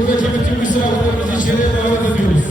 buradaki bütün misafirlerimizi içeriye davet ediyoruz.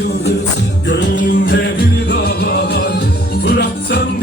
Yıldız, gönlümde bir dağ var. Fırat'tan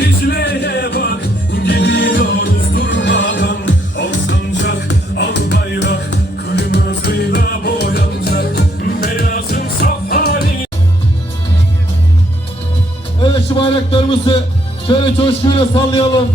Şu bayraklarımızı şöyle coşkuyla sallayalım.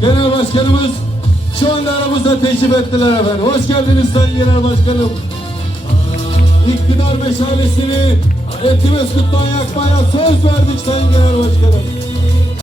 Genel Başkanımız şu anda aramızda teşrif ettiler efendim. Hoş geldiniz Sayın Genel Başkanım. İktidar meşalesini Etimeskut'tan yakmaya söz verdik Sayın Genel Başkanım.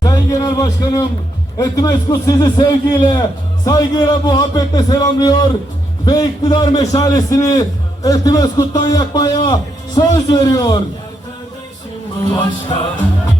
Sayın Genel Başkanım, Etimeskut sizi sevgiyle, saygıyla, muhabbetle selamlıyor ve iktidar meşalesini Etimeskut'tan yakmaya söz veriyor. başka.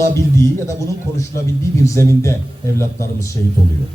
Konuşulabildiği ya da bunun konuşulabildiği bir zeminde evlatlarımız şehit oluyor.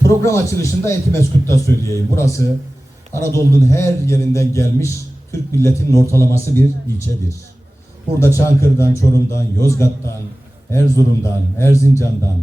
Program açılışında Etimeskut'ta söyleyeyim. Burası Anadolu'nun her yerinden gelmiş Türk milletinin ortalaması bir ilçedir. Burada Çankırı'dan, Çorum'dan, Yozgat'tan, Erzurum'dan, Erzincan'dan,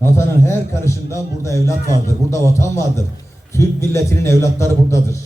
vatanın her karışından burada evlat vardır. Burada vatan vardır. Türk milletinin evlatları buradadır.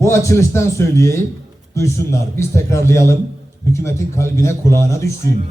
Bu açılıştan söyleyeyim, duysunlar. Biz tekrarlayalım. Hükümetin kalbine kulağına düşsün.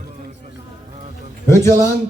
Öcalan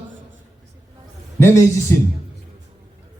ne meclisin,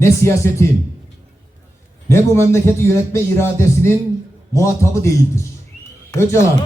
ne siyasetin, ne bu memleketi yönetme iradesinin muhatabı değildir. Öcalan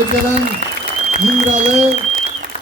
Öcalan İmralı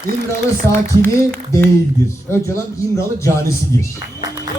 İmralı sakini değildir. Öcalan İmralı canisidir.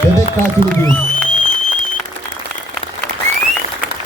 Bebek katilidir.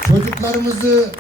Çocuklarımızı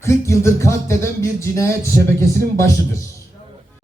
40 yıldır katleden bir cinayet şebekesinin başıdır.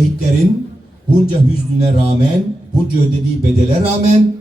Şehitlerin bunca hüznüne rağmen, bunca ödediği bedele rağmen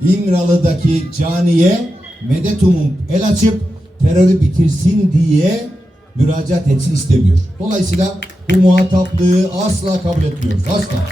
İmralı'daki caniye medet umup el açıp terörü bitirsin diye müracaat etsin istemiyor. Dolayısıyla bu muhataplığı asla kabul etmiyoruz. Asla.